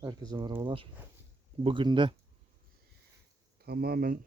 Herkese merhabalar. Bugün de tamamen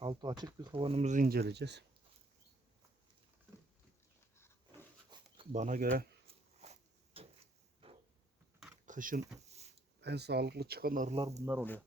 altı açık bir kovanımızı inceleyeceğiz. Bana göre kışın en sağlıklı çıkan arılar bunlar oluyor.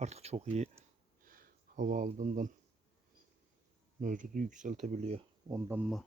Artık çok iyi hava aldığından mevcudu yükseltebiliyor. Ondan mı?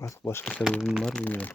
Artık başka sebebim var bilmiyorum.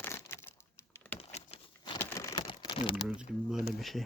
Gördüğünüz gibi böyle bir şey.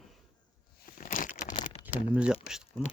Kendimiz yapmıştık bunu.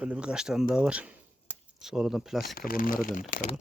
Böyle birkaç tane daha var. Sonradan plastik tabanlara döndük tabi.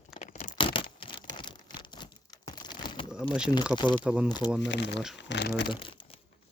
Ama şimdi kapalı tabanlı kovanlarım da var. Onları da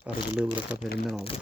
arıcılığı bırakıp elimden aldık.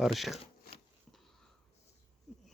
Karışık.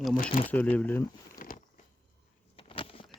Ama şunu söyleyebilirim.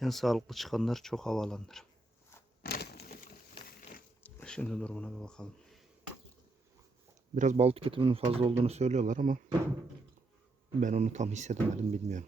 En sağlıklı çıkanlar çok havalandır. Şimdi durumuna bir bakalım. Biraz bal tüketiminin fazla olduğunu söylüyorlar ama ben onu tam hissedemedim bilmiyorum.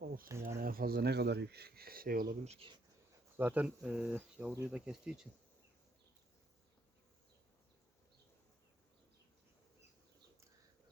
Olsun yani en fazla ne kadar şey olabilir ki. Zaten eee yavruyu da kestiği için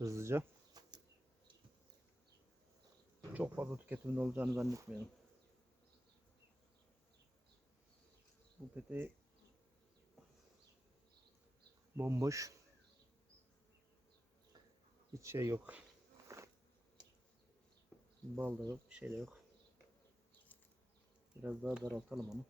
hızlıca çok fazla tüketimde olacağını zannetmiyorum. Bu peteği bomboş. Hiç şey yok. Bal da yok, bir şey de yok. Biraz daha daraltalım onu.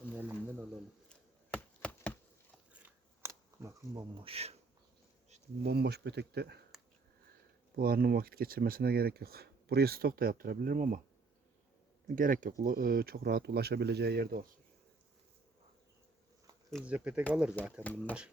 Bunu elinden alalım. Bakın bomboş. Bomboş petekte bu arının vakit geçirmesine gerek yok. Buraya stok da yaptırabilirim ama gerek yok. E, Çok rahat ulaşabileceği yerde olsun. Hızlıca petek alır zaten bunlar.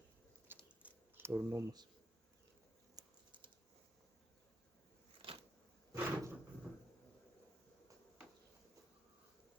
Sorun olmaz.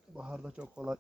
Baharda çok kolay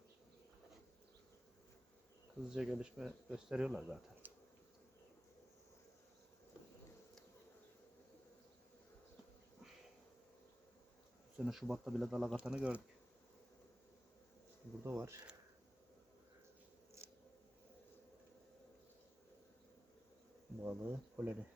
hızlıca gelişme gösteriyorlar zaten. Bu sene Şubat'ta bile dalak atanı gördük. Burada var. Balığı poleni.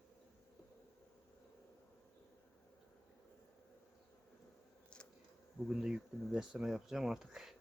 Bugün de yüklü bir besleme yapacağım artık.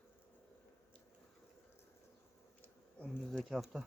Önümüzdeki hafta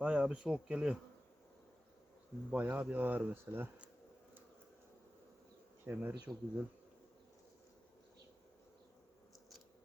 bayağı bir soğuk geliyor. Bayağı bir ağır mesela. Kemeri çok güzel.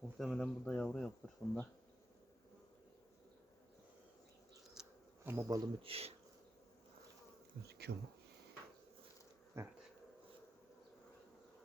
Muhtemelen burada yavru yoktur bunda. Ama balı müthiş. Gözüküyor mu? Evet.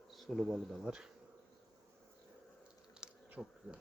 Sulu balı da var. Çok güzel.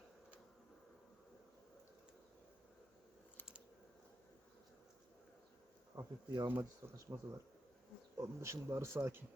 Hafif bir yağmacı sataşması var. Onun dışında arı sakin.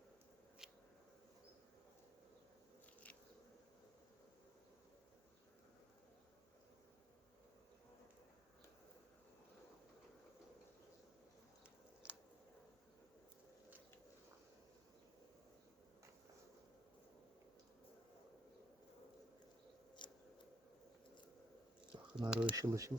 Bakın arı ışıl ışıl.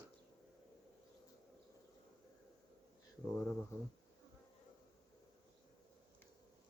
Şuralara bakalım.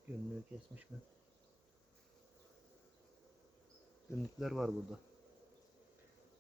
Günlüğü kesmiş mi? Günlükler var burada.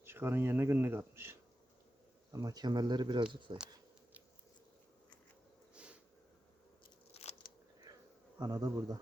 Çıkanın yerine günlük atmış. Ama kemerleri birazcık zayıf. Ana da burada.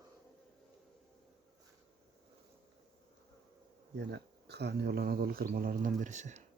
Yine karnıyol Anadolu kırmalarından birisi.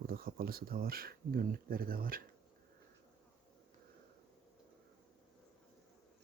Burada kapalısı da var. Günlükleri de var.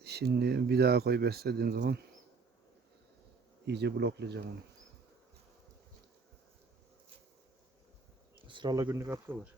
Şimdi bir daha koy beslediğim zaman iyice bloklayacağım onu. Israrla günlük atıyorlar.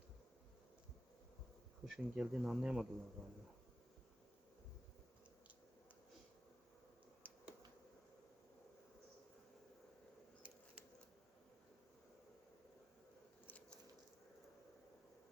Kışın geldiğini anlayamadılar galiba.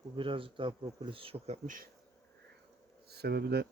Bu birazcık daha propolis çok yapmış. Sebebi de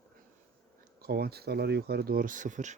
kovan çıtaları yukarı doğru sıfır.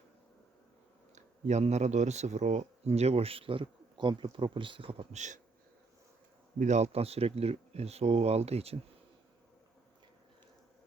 Yanlara doğru sıfır. O ince boşlukları komple propolisle kapatmış. Bir de alttan sürekli e, soğuğu aldığı için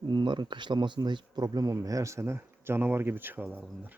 bunların kışlamasında hiç problem olmuyor. Her sene canavar gibi çıkıyorlar bunlar.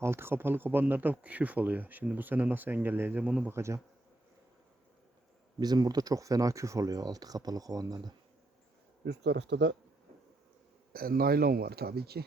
Altı kapalı kobanlarda küf oluyor. Şimdi bu sene nasıl engelleyeceğim onu bakacağım. Bizim burada çok fena küf oluyor altı kapalı kovanlarda. Üst tarafta da e, naylon var tabii ki.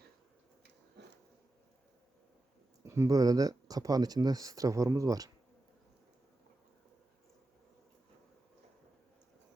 Böyle de kapağın içinde straforumuz var.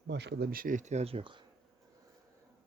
Başka da bir şeye ihtiyacı yok.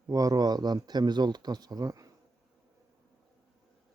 Varoa'dan temiz olduktan sonra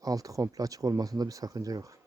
altı komple açık olmasında bir sakınca yok.